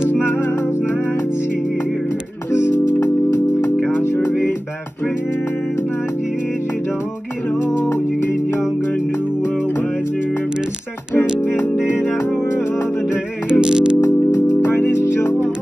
smiles, not tears. Conservate by friends not years. You don't get old, you get younger, newer, wiser every second, minute, hour of the day. Brightest joys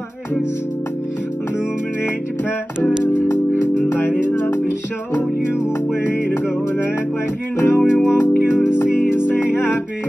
illuminate your path, light it up and show you a way to go and act like you know we want you to see and stay happy.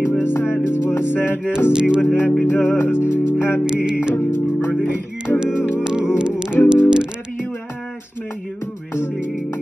Even sad is what sadness, see what happy does. Happy birthday to you. Whatever you ask, may you receive.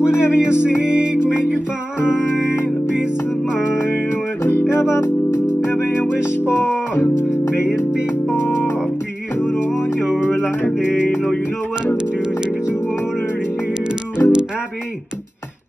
Whatever you seek, may you find a peace of mind. Whatever, whatever you wish for, may it be fulfilled on your life day. Know you know what to do, take it to order to you. Happy,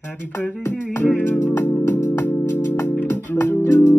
happy birthday to you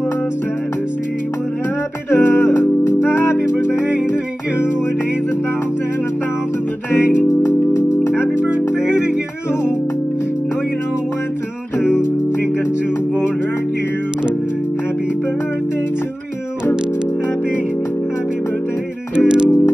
was sad to see what happy does. Happy birthday to you. It is a thousand, a thousand a day. Happy birthday to you. Know you know what to do. Think that you won't hurt you. Happy birthday to you. Happy, happy birthday to you.